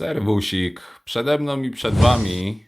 Serwusik. Przede mną i przed Wami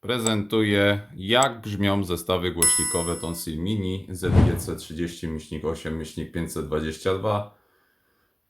prezentuję, jak brzmią zestawy głośnikowe Tonsil Mini ZGC 30-8-522.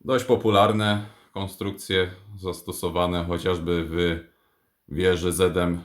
Dość popularne konstrukcje zastosowane chociażby w wieży ZM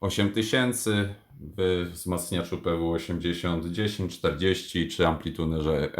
8000, w wzmacniaczu PW80 1040 czy amplitunerze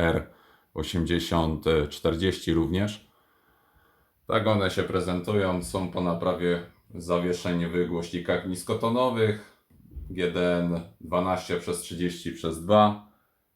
R8040 również. Tak one się prezentują. Są po naprawie zawieszeń w głośnikach niskotonowych. GDN 12 przez 30 przez 2,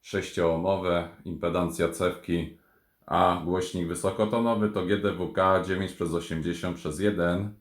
6-ohmowe, impedancja cewki, a głośnik wysokotonowy to GDWK 9 przez 80 przez 1,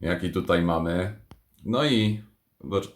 jaki tutaj mamy. No i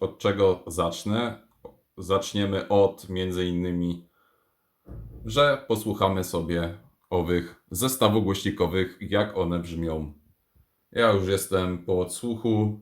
od czego zacznę? Zaczniemy od między innymi że posłuchamy sobie owych zestawów głośnikowych, jak one brzmią. Ja już jestem po odsłuchu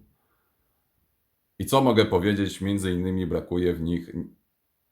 i co mogę powiedzieć? Między innymi brakuje w nich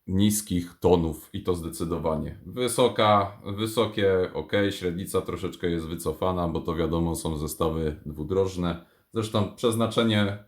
niskich tonów i to zdecydowanie. Wysoka, wysokie, ok, średnica troszeczkę jest wycofana, bo to wiadomo są zestawy dwudrożne. Zresztą przeznaczenie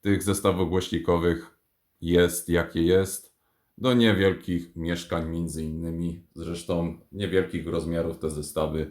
tych zestawów głośnikowych jest jakie jest do niewielkich mieszkań między innymi. Zresztą niewielkich rozmiarów te zestawy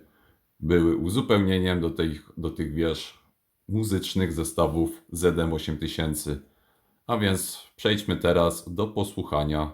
były uzupełnieniem do tych, do tych wież muzycznych zestawów ZM8000. A więc przejdźmy teraz do posłuchania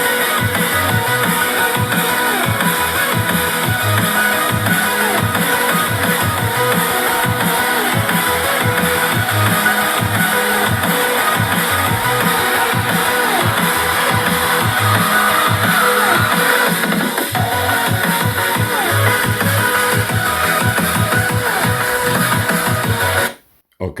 Ok,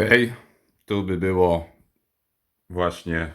tu by było właśnie.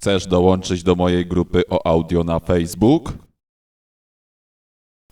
Chcesz dołączyć do mojej grupy o audio na Facebook?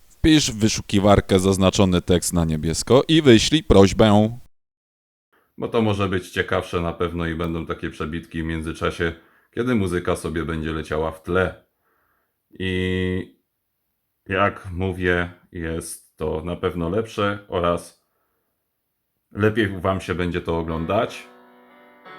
Wpisz w wyszukiwarkę zaznaczony tekst na niebiesko i wyślij prośbę. Bo to może być ciekawsze na pewno i będą takie przebitki w międzyczasie, kiedy muzyka sobie będzie leciała w tle. I jak mówię, jest to na pewno lepsze oraz lepiej Wam się będzie to oglądać.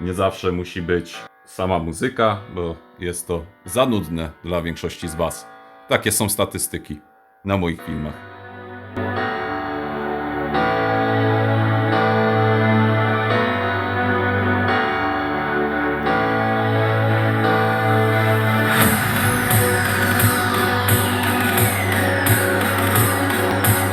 Nie zawsze musi być sama muzyka, bo jest to za nudne dla większości z Was. Takie są statystyki na moich filmach.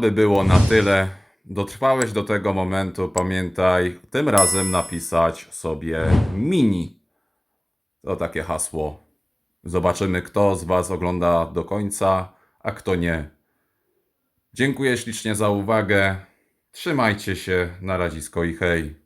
By było na tyle. Dotrwałeś do tego momentu, pamiętaj, tym razem napisać sobie mini. To takie hasło. Zobaczymy, kto z Was ogląda do końca, a kto nie. Dziękuję ślicznie za uwagę. Trzymajcie się, na razisko i hej.